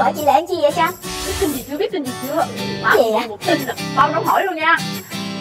gọi chị Lệ chi vậy cha biết tin gì chưa biết tin gì chưa? Gì Má, ạ? một tin là bao đóng hỏi luôn nha.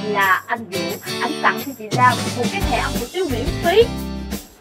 Là anh Vũ anh tặng cho chị Lam một cái thẻ ăn hủ tiếu miễn phí.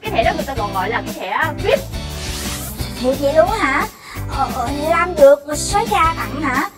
Cái thẻ đó người ta còn gọi là cái thẻ VIP. Thiệt vậy luôn hả? Ờ, ờ, Lam được soái ca tặng hả?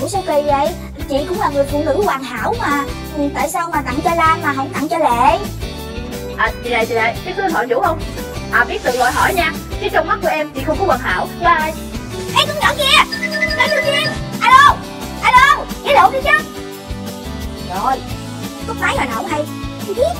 Ủa sao kỳ vậy? Chị cũng là người phụ nữ hoàn hảo mà. Ừ, Tại sao mà tặng cho Lam mà không tặng cho Lệ? À chị Lệ chị Lệ biết số điện thoại Vũ không? À biết tự gọi hỏi nha. Chứ trong mắt của em chị không có hoàn hảo. Bye Ê con nhỏ kia. Nói tôi kia. Alo. Alo. Nghe lộn đi chứ. Rồi. Cúp máy hồi nào hay. Chị biết.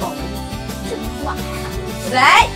Tội Sự hoàn hảo Lệ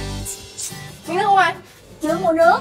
Miếng nước không ai Chưa mua nước.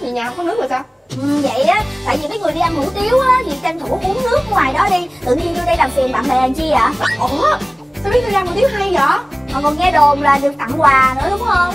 Gì nhà không có nước rồi sao? Ừ, vậy á tại vì mấy người đi ăn hủ tiếu á thì tranh thủ uống nước ngoài đó đi. Tự nhiên vô đây làm phiền bạn bè làm chi ạ Ủa? Sao biết tôi ra một tiếng hay vậy? Mà còn nghe đồn là được tặng quà nữa đúng không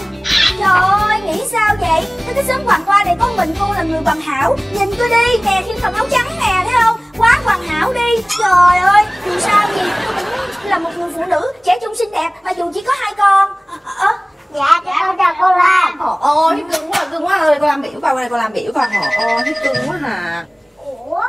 trời ơi nghĩ sao vậy? Cái cái xóm hoàng hoa này có mình cô là người hoàn hảo. Nhìn tôi đi nè thiên thần áo trắng nè thấy không? Quá hoàn hảo đi. Trời ơi dù sao gì tôi cũng là một người phụ nữ trẻ trung xinh đẹp mà dù chỉ có hai con. Ờ ờ, dạ dạ con chào cô Lan. Ồ ôi cưng quá cưng quá ơi Con làm biểu con con làm biểu con Ồ ôi cưng quá hà. Ủa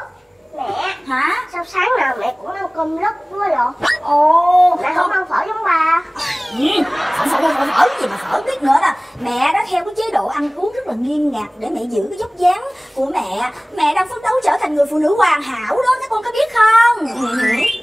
mẹ hả? sao sáng nào mẹ cũng ăn cơm lứt quá vậy? Ồ mẹ không ăn phở giống ba Ừ, phở phở phở phở gì mà phở biết nữa nè. Mẹ đã theo cái chế độ ăn uống rất là nghiêm ngặt để mẹ giữ cái dốc dáng của mẹ. Mẹ đang phấn đấu trở thành người phụ nữ hoàn hảo đó các con có biết không?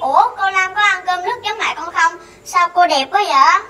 Ủa cô Lam có ăn cơm lứt giống mẹ con không? Sao cô đẹp quá vậy?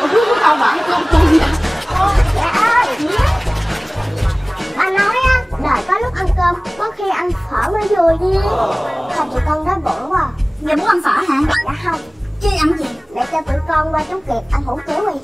Con biết của con bạn con tôi vậy? Dạ ba nói á đời có lúc ăn cơm có khi ăn phở mới vui chứ không tụi con đói bụng quá mẹ muốn ăn phở hả? Dạ không. Chứ ăn gì mẹ cho tụi con qua chú kiệt ăn hủ tiếu đi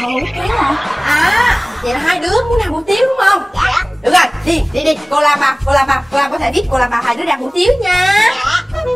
hủ tiếu hả? À Vậy là hai đứa muốn ăn hủ tiếu đúng không? Dạ. Được rồi đi đi đi. Cô làm bà cô làm bà cô làm có thể biết cô làm bà hai đứa đi ăn hủ tiếu nha.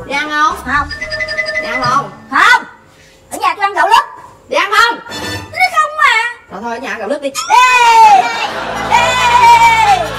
Đi ăn không? Không. Đi ăn không? Không. Ở nhà tôi ăn gạo lứt. Đi ăn không? Tôi nói không mà. Thôi thôi ở nhà ăn gạo lứt đi. Ê! Ê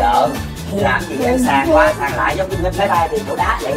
vợ Làm gì em sang quá sang lại giống như nghịch máy bay thì chỗ đá vậy.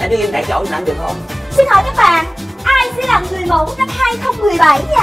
Em đứng yên tại chỗ nặng được không? Xin hỏi các bạn ai sẽ là người mẫu năm 2017 nhỉ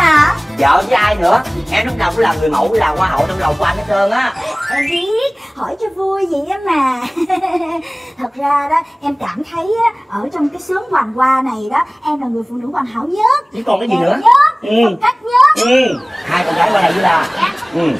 Vợ với ai nữa? Em lúc nào cũng là người mẫu là hoa hậu trong lòng của anh hết trơn á. Em biết, hỏi cho vui vậy á mà. Thật ra đó, em cảm thấy á, ở trong cái xóm hoàng hoa này đó Em là người phụ nữ hoàn hảo nhất. Chứ còn cái gì nữa? nhất, Ừ. phong cách nhất. Ừ. Hai con gái qua đây với là Ừ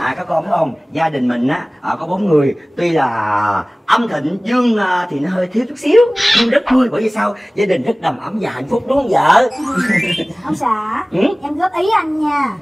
À các con biết không, gia đình mình á à, có bốn người. Tuy là âm thịnh dương à, thì nó hơi thiếu chút xíu. Nhưng rất vui bởi vì sao? Gia đình rất đầm ấm và hạnh phúc đúng không vợ? Ông xã, Ừ? em góp ý anh nha.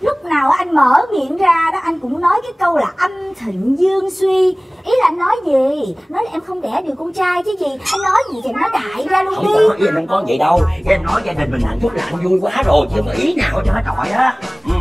Lúc nào anh mở miệng ra đó anh cũng nói cái câu là âm thịnh dương suy. Ý là anh nói gì? Nói là em không đẻ được con trai chứ gì? Anh nói gì thì nói đại ra luôn Không đi. có ý anh không có vậy đâu. Em nói gia đình mình hạnh phúc là anh vui quá rồi. Chứ không có ý nào cho hết trọi á. Ừ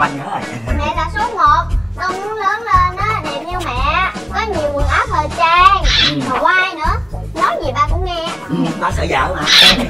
ừ, ừ, Mạnh rồi mẹ là số 1 con muốn lớn lên á đẹp như mẹ có nhiều quần áo thời trang. Mà quay nữa nói gì ba cũng nghe. Ừ, Ba sợ vợ mà.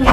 Ba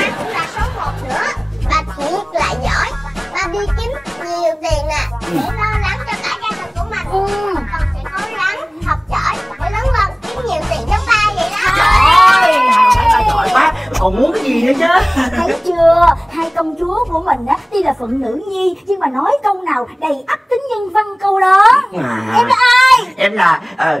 cũng là số 1 nữa. Ba thiệt là giỏi. Ba đi kiếm nhiều tiền nè. Để lo lắng cho cả gia đình của mình. Ừ. sẽ cố gắng học giỏi để lớn lên kiếm nhiều tiền giống ba vậy đó. Trời ơi, giỏi quá. Còn muốn cái gì nữa chứ? Thấy chưa, hai công chúa của mình á Tuy là phận nữ nhi Nhưng mà nói câu nào đầy ắp tính nhân văn câu đó. À, Em là ai? Em là ờ,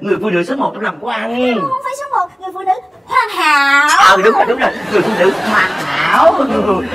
người phụ nữ số 1 trong lòng của anh. Không phải số 1 Người phụ nữ hoàn hảo. Ờ đúng rồi đúng rồi. Người phụ nữ hoàn hảo.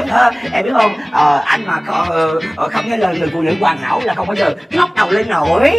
Ờ, Em biết không? Ờ, Anh mà có, ờ, không nghe lời người phụ nữ hoàn hảo Là không bao giờ ngóc đầu lên nổi.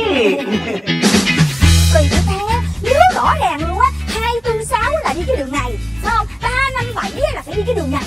Kỳ nữa thế Nhớ rõ ràng luôn á hai tư sáu là đi cái đường này Phải không? ba năm bảy là phải đi cái đường này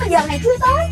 mà giờ này chưa tới.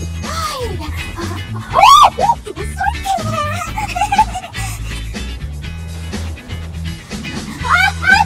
À, à,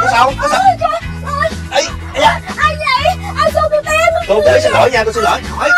có sao có sao? Ấy ấy da. Ai vậy? Ai xô tôi tim? tôi để xin lỗi nha tôi xin lỗi. Hỏi.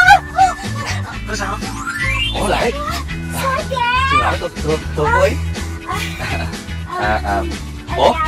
Có sao ủa lại xin lỗi tôi tôi tôi cố ý. À à ủa à,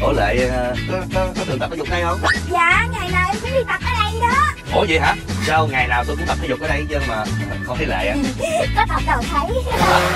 ủa lệ ờ, có, có, có thường tập thể dục đây không? Dạ ngày nào em cũng đi tập ở đây đó. Ủa vậy hả? Sao ngày nào tôi cũng tập thể dục ở đây chứ mà không thấy lệ á Có tập đầu thấy.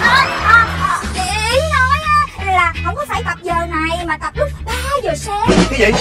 À, à, à, Ý nói là không có phải tập giờ này Mà tập lúc 3 giờ sáng. Cái gì?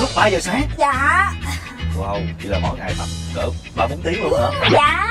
Lúc 3 giờ sáng? Dạ. Wow vậy là mỗi ngày tập cỡ ba bốn tiếng luôn hả? Dạ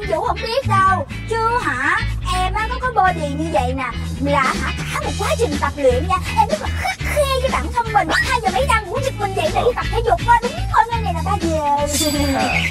anh Vũ không biết đâu. Chứ hả? Em á có cái body như vậy nè. Là hả? Cả một quá trình tập luyện nha. Em rất là khắc khe với bản thân mình. Hai giờ mấy đang ngủ giật mình dậy để đi tập thể dục á. Đúng hơn nơi này là 3 giờ.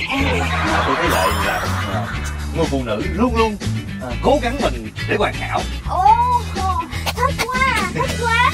À, tôi thấy lệ là à, người phụ nữ luôn luôn à, cố gắng mình để hoàn hảo. Ồ thích quá thích quá.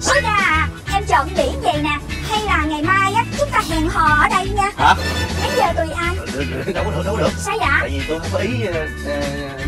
Số ra em chọn nghỉ vậy nè Hay là ngày mai á chúng ta hẹn hò ở đây nha. Hả? Mấy giờ tùy anh. Đâu có được đâu có được. Sao vậy? Tại vì tôi không có ý ờ, ờ,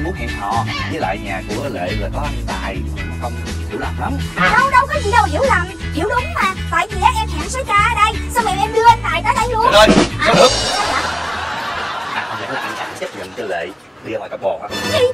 muốn hẹn hò. Với lại nhà của lệ là có anh tài không hiểu lầm lắm. Đâu đâu có gì đâu hiểu lầm. Hiểu đúng mà. Tại vì á em hẹn số cha ở đây Xong rồi em đưa anh Tài tới đây luôn. Ơi sao được. Sao vậy? à không lẽ là anh chấp nhận cho lệ đi ra ngoài cặp bò hả?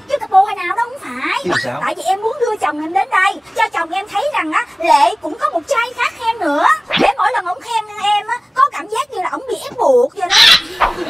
Chứ cặp bồ hồi nào đâu không phải. Chứ sao? Tại vì em muốn đưa chồng em đến đây. Cho chồng em thấy rằng á Lệ cũng có một trai khác khen nữa. Để mỗi lần ông khen em á Có cảm giác như là ông bị ép buộc vậy đó.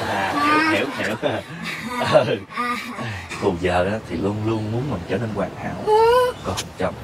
À, hiểu hiểu hiểu. Ờ, à, cô vợ á thì luôn luôn muốn mình trở nên hoàn hảo. Còn chồng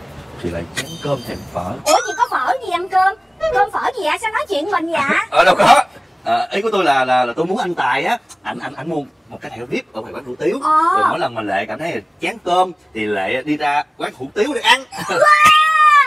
thì lại chán cơm thèm phở. Ủa chị có phở gì ăn cơm? Cơm phở gì ạ sao nói chuyện mình vậy? Ở đâu có. À, ý của tôi là, là là tôi muốn anh tài á. Anh anh anh mua một cái thẻ vip ở ngoài quán hủ tiếu. Ờ. rồi mỗi lần mà lệ cảm thấy chán cơm thì lệ đi ra quán hủ tiếu để ăn. Wow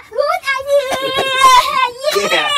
Good idea. Yeah.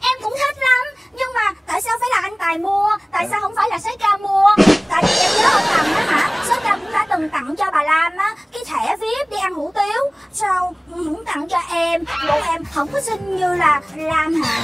Em cũng thích lắm. Nhưng mà tại sao phải là anh Tài mua? Tại sao không phải là sếp ca mua Tại vì em nhớ không lầm á hả? Sếp ca cũng đã từng tặng cho bà Lam á. Cái thẻ VIP đi ăn hủ tiếu. Sao không tặng cho em. Bộ em không có xinh như là Lam hả?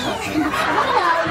Không có đời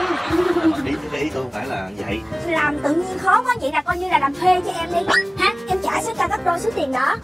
ý, ý tôi không phải là vậy. Làm tự nhiên khó quá vậy là coi như là làm thuê cho em đi. Ha em trả sếp ca gấp đôi số tiền đó.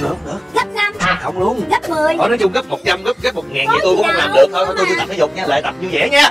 Không được. Nữa Gấp 5 không luôn. Gấp 10 Thôi nói chung gấp 100 gấp gấp 1 ngàn vậy tôi cũng không làm được. Thôi tôi đi tập thể dục nha. Lệ tập vui vẻ nha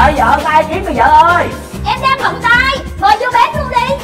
vợ vợ ai kiếm rồi vợ ơi? Em đang bận tay Mời vô bếp luôn đi.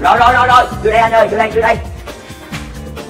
Rồi rồi rồi rồi vô đây anh ơi vô đây vô đây.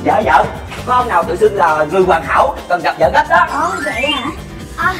Vợ vợ có ông nào tự xưng là người hoàn hảo cần gặp vợ gấp đó. Ồ vậy hả? À,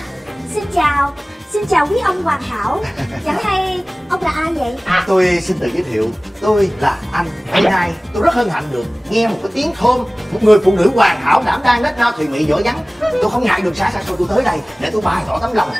Xin chào Xin chào quý ông hoàn hảo. Chẳng hay ông là ai vậy? Tôi xin tự giới thiệu Tôi là anh. Hôm nay tôi rất hân hạnh được nghe một cái tiếng thơm Một người phụ nữ hoàn hảo đảm đang đất no thùy mị giỏi vắng Tôi không ngại đường xa xa xôi tôi tới đây Để tôi bày tỏ tấm lòng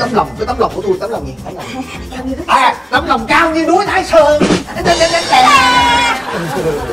Tấm lòng, cái tấm lòng của tôi tấm lòng gì? Tấm lòng À, tấm lòng cao như núi Thái Sơn.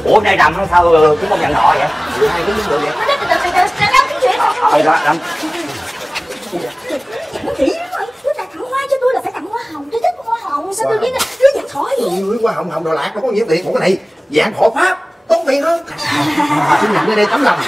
Ủa hôm nay rằm hay sao ờ, cũng không nhận họ vậy? Hai cái được vậy. Ờ đó hồng Sao tôi biết là Cứ dạng thỏ qua hồng hồng đồ lạc nó có nhiều tiền Còn cái này. Dạng thọ pháp Tốn tiền hơn. Xin nhận đây đây tấm lòng.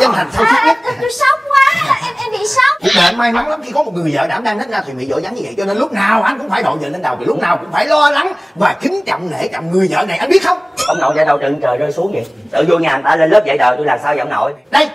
Chân thành sâu sắc nhất. Tôi, tôi sốc quá Em sốc Cuộc đời anh may mắn lắm khi có một người vợ đảm đang nết na thùy mị giỏi vắng như vậy Cho nên lúc nào anh cũng phải đội vợ lên đầu Vì lúc nào cũng phải lo lắng và kính trọng nể trọng người vợ này anh biết không? Ông nội dạy đầu trận trời rơi xuống vậy? Tự vô nhà người ta lên lớp dạy đời tôi làm sao vậy ông nội? Đây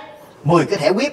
10 cái thẻ whip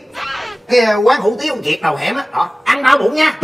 Cái ờ, quán hủ tiếu ông Kiệt đầu hẻm á? Đó, Ăn bao bụng nha.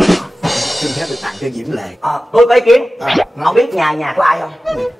Xin phép được tặng cho Diễm Lệ. Ờ tôi có ý kiến. À. ông biết nhà nhà của ai không?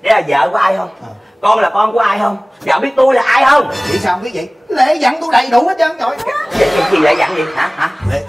Để là vợ của ai không? À. con là con của ai không? Vợ biết tôi là ai không? Nghĩ sao không biết vậy? Lễ dặn tôi đầy đủ hết trơn trời. Gì, gì, gì lại dặn gì? Hả? Hả? Lễ.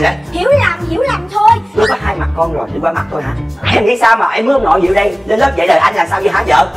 Dạ. Hiểu lầm hiểu lầm thôi. Tôi có hai mặt con rồi đi qua mặt tôi hả? Em nghĩ sao mà em mướn ông nội dự đây? Lên lớp dạy đời anh là sao vậy hả vợ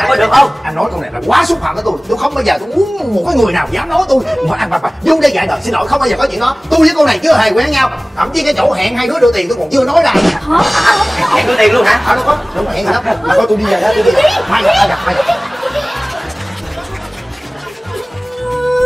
anh có được không? Anh nói câu này là quá xúc phạm với tôi. Tôi không bao giờ tôi muốn một cái người nào dám nói tôi. Mà anh bà bà vô đây dạy đời xin lỗi không bao giờ có chuyện đó. Tôi với cô này chưa hề quen nhau. Thậm chí cái chỗ hẹn hai đứa đưa tiền tôi còn chưa nói ra. Hẹn tôi tiền luôn hả? À đâu có? Đâu có hẹn gì mà thôi tôi đi về đó tôi đi về. Mai gặp gặp mai gặp.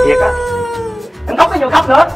Thiệt á. Em khóc cái vô khóc nữa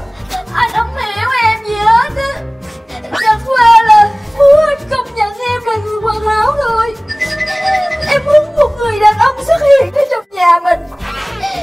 nhà mình.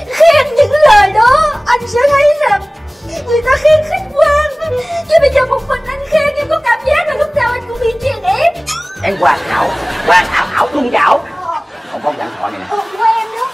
Khen những lời đó anh sẽ thấy là người ta khen khách quan. Chứ bây giờ một mình anh khen nhưng có cảm giác là lúc nào anh cũng bị chèn ép. Em hoàn hảo hoàn hảo hảo luôn chảo ờ. không có dặn thọ này nè. Ừ, của em đó.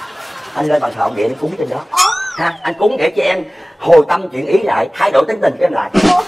Anh lên bàn thờ ông địa anh cúng trên đó. Ờ. Ha anh cúng để cho em hồi tâm chuyện ý lại thay đổi tính tình cho em lại. Ủa?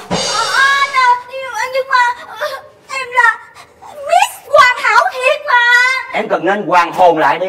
em cần nên hoàn hồn lại đi.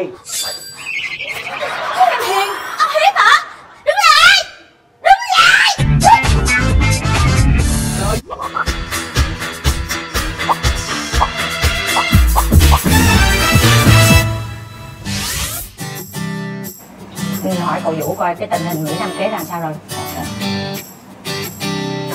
Hỏi cậu Vũ coi cái tình hình Mỹ Nam kế làm sao rồi.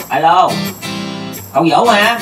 Alo cậu vũ hả?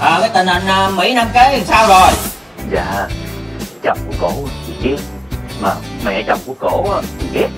À, cái tình hình à, mỹ nam kế làm sao rồi? Dạ Chồng của cổ thì chết Mà mẹ chồng của cổ á, thì ghét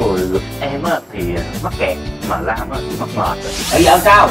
Rồi em á, thì mắc kẹt Mà Lam á, thì mắc mệt rồi. Bây giờ sao?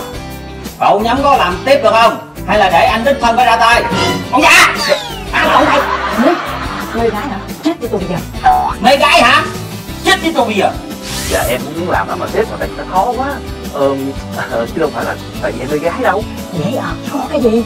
Cậu nhắm có làm tiếp được không? Hay là để anh đích thân phải ra tay? Con già à, cậu này Người gái hả Chết đi tôi bây giờ. Mê gái hả? Chết đi tôi bây giờ. Dạ em cũng muốn làm mà mà sếp mà tại nó khó quá. Ờ, chứ đâu phải là tại vì em nuôi gái đâu. Dễ à? Có cái gì?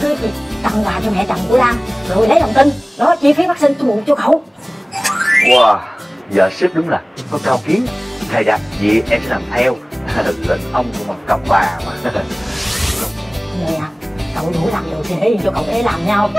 Cứ tặng quà cho mẹ chồng của Lam Rồi lấy lòng tin. Đó chi phí vaccine tôi bù cho cậu. Wow Giờ sếp đúng là có cao kiến. Hay dạ vì em sẽ làm theo. Lệnh ông của một cặp bà mà. Nè Cậu đủ làm được thì để cho cậu ấy làm nhau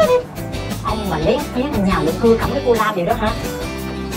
Ông mà lén phén nhà lượng cư cẩm với cô Lam điều đó hả?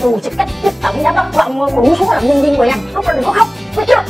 Tôi sẽ cách chức tổng giám đốc của ông đủ xuống làm nhân viên quyền Lúc đó đừng có khóc Biết chưa?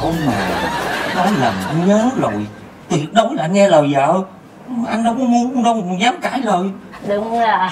Ông mà nói anh nhớ rồi tuyệt đối là nghe lời vợ. Anh đâu có ngu đâu mà dám cãi lời. Đúng là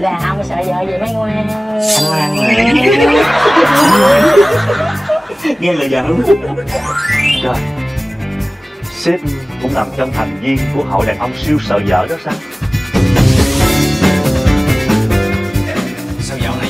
đàn ông sợ vợ vậy mấy ngoan. Ngoan nghe lời vợ. Trời Sếp cũng nằm trong thành viên của hội đàn ông siêu sợ vợ đó sao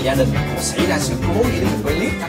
gia đình có xảy ra sự cố gì để mình quay clip ta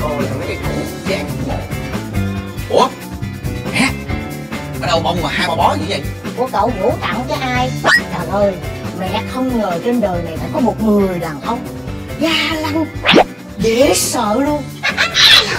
coi là mấy cái củ gian một ủa? Hả? Ở đâu bông mà hai ba bó gì vậy? Của cậu Vũ tặng cho ai? Trời ơi Mẹ không ngờ trên đời này phải có một người đàn ông Ga lăng Dễ sợ luôn.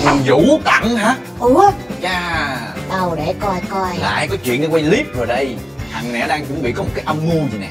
Thằng vũ tặng hả? Ủa? Cha. Đâu để coi coi. Lại có chuyện để quay clip rồi đây. Thằng này đang chuẩn bị có một cái âm mưu gì nè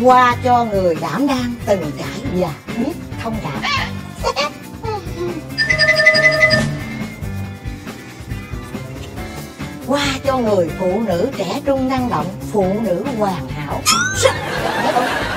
Qua cho người đảm đang từng trải và biết thông cảm Qua cho người phụ nữ trẻ trung năng động Phụ nữ hoàn hảo.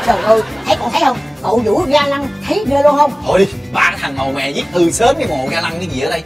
Trời ơi, thấy còn thấy không? Cậu Vũ ga lăng, thấy ghê luôn không? thôi đi ba cái thằng màu mè viết thư sớm cái mồ ga lăng cái gì ở đây?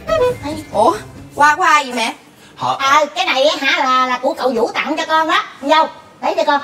Ủa qua của ai vậy mẹ? Họ À, cái này á hả là là của cậu Vũ tặng cho con đó. Dâu, lấy cho con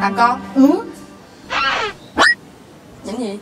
Tặng con. Ừ, Những gì?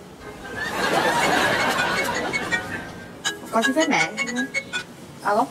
Con xin phép mẹ. Alo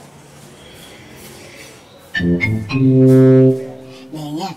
nè nha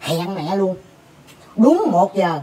Hẹn mẹ luôn. Đúng một giờ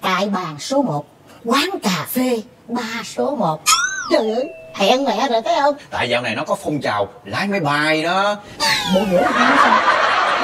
Tại bàn số 1 Quán cà phê ba số 1 Trời ơi, hẹn mẹ rồi thấy không? tại dạo này nó có phong trào lái máy bay đó. Bộ sao sao?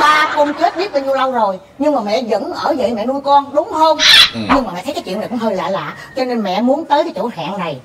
Ba con chết biết bao nhiêu lâu rồi Nhưng mà mẹ vẫn ở vậy mẹ nuôi con đúng không? Ừ. Nhưng mà mẹ thấy cái chuyện này cũng hơi lạ lạ Cho nên mẹ muốn tới cái chỗ hẹn này.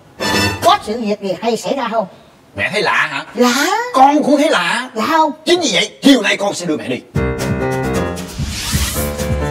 Có sự việc gì hay xảy ra không? mẹ thấy lạ hả? Lạ, con cũng thấy lạ. Lạ không? chính vì vậy chiều nay con sẽ đưa mẹ đi.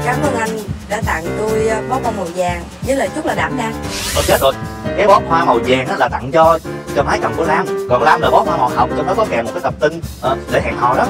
Cảm ơn anh đã tặng tôi ờ, bó bông màu vàng Với lời chúc là đảm đang. Ờ chết rồi. Cái bó hoa màu vàng đó là tặng cho cho má chồng của Lam. Còn Lam là bó hoa màu hồng Trong đó có kèm một cái tập tin ờ, để hẹn hò đó.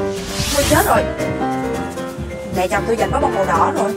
Tôi chết rồi Mẹ chồng tôi dành bó bông màu đỏ rồi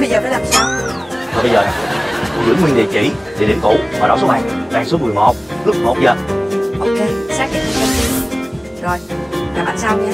Bây giờ phải làm sao? Rồi bây giờ nè Cô giữ nguyên địa chỉ Địa điểm cũ Mà đỏ số bàn Bàn số 11 Lúc 1 giờ. Ok xác định thông tin Rồi gặp anh sau nha.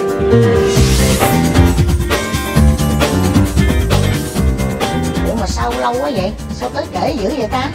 Ủa mà sao lâu quá vậy? Sao tới trễ dữ vậy ta?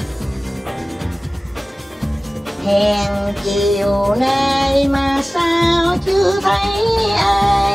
Hèn chiều nay mà sao chưa thấy ai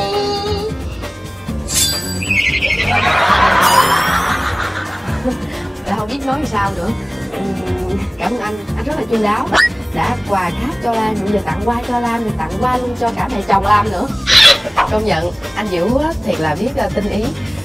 Đã không biết nói sao nữa. Cảm ơn anh, anh rất là chu đáo. Đã quà khác cho Lan rồi giờ tặng qua cho Lan Rồi tặng qua luôn cho cả mẹ chồng Lam nữa. Công nhận, anh Diễu thiệt là biết à, tinh ý.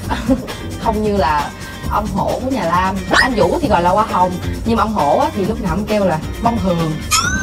Không như là ông hổ của nhà Lam. Anh Vũ thì gọi là hoa hồng Nhưng mà ông hổ á, thì lúc nào cũng kêu là bông hường.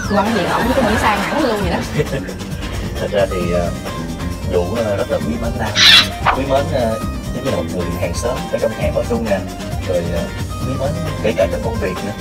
Còn cái gì ổng cũng không sang hẳn luôn vậy đó. Thật ra thì à, Vũ à, rất là quý mến Lam Quý mến giống như là một người hàng xóm ở trong hẻm ở chung nè. Rồi ờ, quý mến kể cả trong công việc nữa.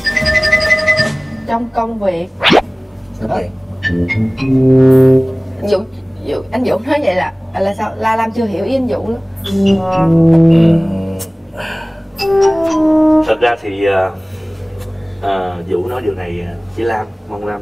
Trong công việc. Đúng vậy Vũ, Vũ anh Vũ nói vậy là là sao? La Lam chưa hiểu ý anh Vũ lắm. Thật ra thì à, à, vũ nói điều này với lam. Mong lam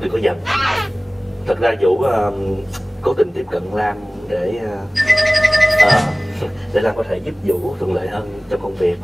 đừng có giận. Thật ra vũ à, cố tình tiếp cận lam để à, à, để lam có thể giúp vũ thuận lợi hơn trong công việc.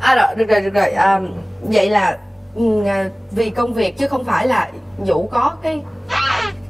À rồi được rồi được rồi. À, vậy là ừ, à, vì công việc chứ không phải là Vũ có cái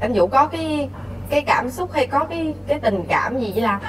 anh Vũ có cái cái cảm xúc hay có cái cái tình cảm gì với Lam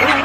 Đúng không?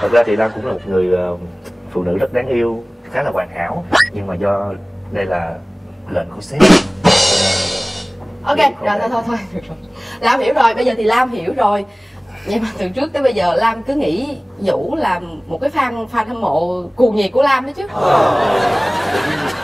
thật ra thì lam cũng là một người à, phụ nữ rất đáng yêu khá là hoàn hảo. Nhưng mà do đây là lệnh của sếp ok rồi thôi thôi thôi. Được rồi. Lam hiểu rồi bây giờ thì Lam hiểu rồi. Vậy mà từ trước tới bây giờ Lam cứ nghĩ Vũ là một cái fan fan hâm mộ cuồng nhiệt của Lam đó chứ.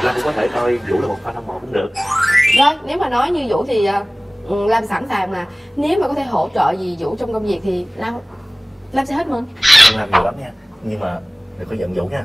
Lam cũng có thể coi vũ là một fan hâm mộ cũng được. Rồi nếu mà nói như Vũ thì ờ, ừ, Lam sẵn sàng là nếu mà có thể hỗ trợ gì Vũ trong công việc thì Lam Lam sẽ hết mình Lam làm nhiều lắm nha nhưng mà đừng có giận vũ nha.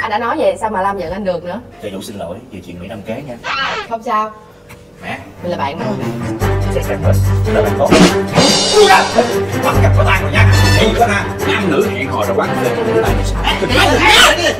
Anh đã nói vậy sao mà Lam giận anh được nữa? Cho vũ xin lỗi vì chuyện mỹ nam kế nha. Không sao mẹ mình là bạn mà rồi đó bắt gặp có tay rồi nha hay quá ha nam nữ hẹn hò ra quán cà phê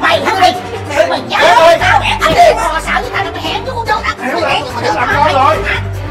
mày thắng đi mày tao anh đi mà sợ với tao là mày hẹn chứ con đâu rồi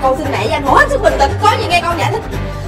con xin mẹ cho anh hết sức bình tĩnh có gì nghe con giải thích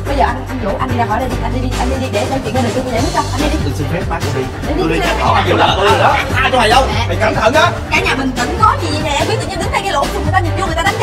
bây giờ anh anh Vũ anh đi ra khỏi đây đi anh đi đi anh đi đi để nói chuyện gia đình tôi giải thích cho anh đi đi tôi xin phép bác đi đi tôi đi đi chắc bỏ nhiều lần tôi rồi đó tha cho mày đâu mày cẩn thận á cả nhà bình tĩnh có gì vậy nè biết tự nhiên đứng đây cái lỗ người ta nhìn vô người ta đánh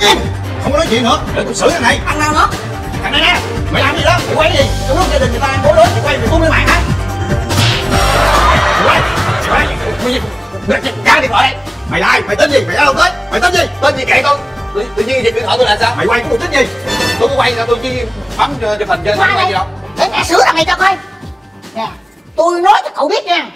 im không có nói chuyện nữa. Để tôi xử thằng này. Thằng nào nữa thằng này nè mày làm gì đó? Mày quay gì trong lúc gia đình người ta đang bối rối mày quay mày tung lên mạng hả? Mày quay mày quay mày điện thoại. Đây mày lai mày tên gì? Mày ở đâu tới mày tên gì? Tên gì kệ con? Tự, nhiên thì điện thoại tôi là sao? Mày quay có mục đích gì? Tôi có quay ra tôi chỉ bấm chụp hình trên Qua quay gì đâu. Để mẹ sửa thằng này cho coi. Nè tôi nói cho cậu biết nha.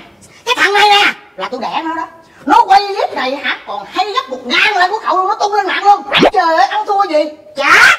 Cái thằng này nè là tôi đẻ nó đó nó quay clip này hả? Còn hay gấp một ngàn lần của cậu luôn nó tung lên mạng luôn. Trời ơi ăn thua gì? Chả.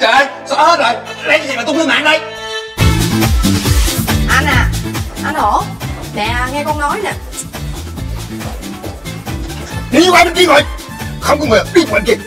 Trời ơi sao hết rồi. Lấy cái gì mà tung lên mạng đây? Anh à anh hổ. Nè nghe con nói nè. Đi qua bên kia rồi. Không có người đi qua bên kia.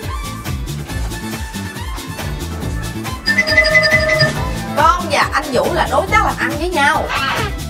Con và anh Vũ là đối tác làm ăn với nhau.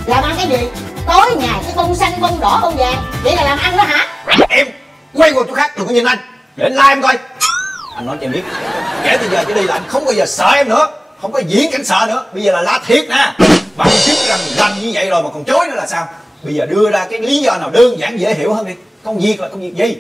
Làm ăn cái gì tối ngày cái bông xanh bông đỏ bông vàng vậy là làm ăn đó hả? Em quay qua chỗ khác đừng có nhìn anh. Để anh like em coi. Anh nói cho em biết kể từ giờ trở đi là anh không bao giờ sợ em nữa không có diễn cảnh sợ nữa. Bây giờ là la thiệt nè. Bằng chứng rằng rành như vậy rồi mà còn chối nữa là sao? Bây giờ đưa ra cái lý do nào đơn giản dễ hiểu hơn đi. Công việc là công việc gì?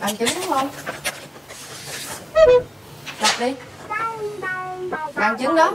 Bằng chứng đúng không? Đọc đi. Bằng chứng đó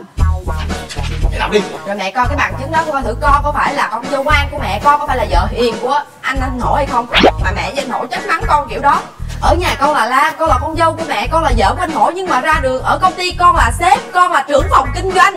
làm đi. Rồi mẹ coi cái bằng chứng đó coi thử con có phải là con dâu ngoan của mẹ con có phải là vợ hiền của anh anh hổ hay không? Mà mẹ với anh hổ trách mắng con kiểu đó. Ở nhà con là Lam, con là con dâu của mẹ, con là vợ của anh Hổ Nhưng mà ra đường, ở công ty con là sếp, con là trưởng phòng kinh doanh.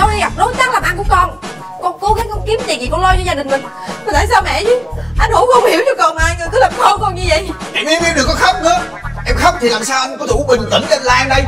Con đi gặp đối tác làm ăn của con. Con cố gắng con kiếm tiền gì con lo cho gia đình mình. Mà tại sao mẹ chứ? Anh Hổ không hiểu cho con ai, cứ làm con con như vậy. Em im im đừng có khóc nữa. Em khóc thì làm sao anh có đủ bình tĩnh anh like em đây?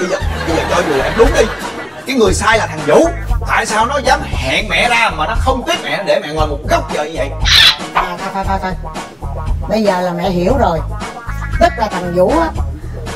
Bây giờ bây giờ cho dù là em đúng đi. Cái người sai là thằng vũ. Tại sao nó dám hẹn mẹ ra mà nó không tiếp mẹ để mẹ ngồi một góc giờ như vậy? À, thôi thôi thôi thôi. Bây giờ là mẹ hiểu rồi. Tức là thằng vũ á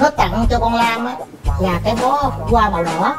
nó tặng cho con lam á là cái bó hoa màu đỏ.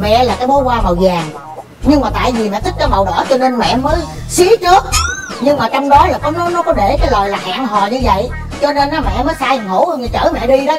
Mẹ là cái bó hoa màu vàng. Nhưng mà tại vì mẹ thích cái màu đỏ cho nên mẹ mới xí trước. Nhưng mà trong đó là có nó nó có để cái lời là hẹn hò như vậy. Cho nên á mẹ mới sai thằng hổ người chở mẹ đi đó.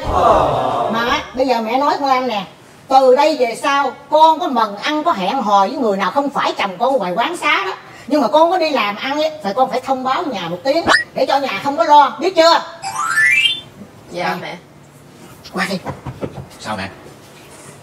Mà bây giờ mẹ nói con lam nè từ đây về sau con có mần ăn có hẹn hò với người nào không phải chồng con ngoài quán xá đó. Nhưng mà con có đi làm ăn ấy phải con phải thông báo nhà một tiếng để cho nhà không có lo. Biết chưa? Dạ mẹ. Qua đi. Sao mẹ?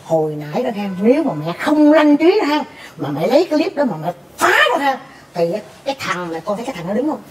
Hồi nãy đó ha nếu mà mẹ không lanh trí ha mà mẹ lấy cái clip đó mà mẹ phá nó ha thì cái thằng này con thấy cái thằng nó đứng không?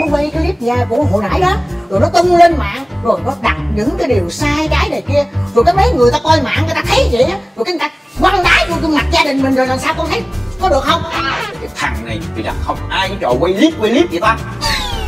Nó quay cái clip nha, của hồi nãy đó. Rồi nó tung lên mạng, rồi nó đặt những cái điều sai trái này kia. Rồi cái mấy người ta coi mạng, người ta thấy vậy á. Rồi cái người ta quăng đá vô cái mặt gia đình mình rồi làm sao con thấy? Có được không? À, cái thằng này thì là không ai cái trò quay clip quay clip vậy ta?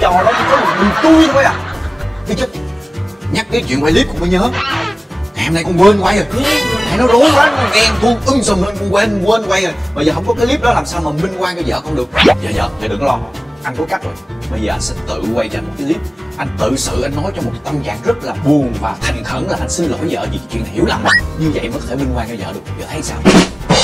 Trò đó chỉ có một mình tôi thôi à. Đi chứ nhắc cái chuyện quay clip cũng mới nhớ hôm nay con quên quay rồi. Mẹ nó rối quá nó ghen tuông ưng sùm lên con quên quên quay rồi. Bây giờ không có cái clip đó làm sao mà minh quan cho vợ con được? Dạ dạ dạ đừng lo. Anh có cách rồi. Bây giờ anh sẽ tự quay cho anh một cái clip. Anh tự sự anh nói cho một tâm trạng rất là buồn và thành khẩn là anh xin lỗi vợ vì chuyện hiểu lầm. Như vậy mới có thể minh oan cho vợ được. Vợ thấy sao?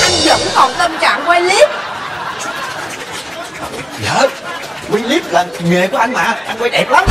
Anh vẫn còn tâm trạng quay clip. Vợ quay clip là nghề của anh mà. Anh quay đẹp lắm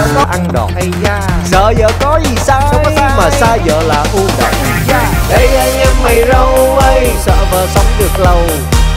vợ có ăn đòn. hay da. Sợ vợ có gì sai mà sai vợ là u đòn đây anh em mày râu ơi. Sợ vợ sống được lâu.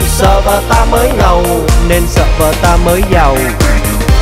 Sợ vợ ta mới ngầu nên sợ vợ ta mới giàu.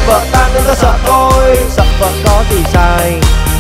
Vợ ta đừng có sợ tôi. Sợ vợ có gì sai.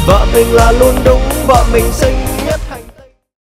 Vợ mình là luôn đúng vợ mình xinh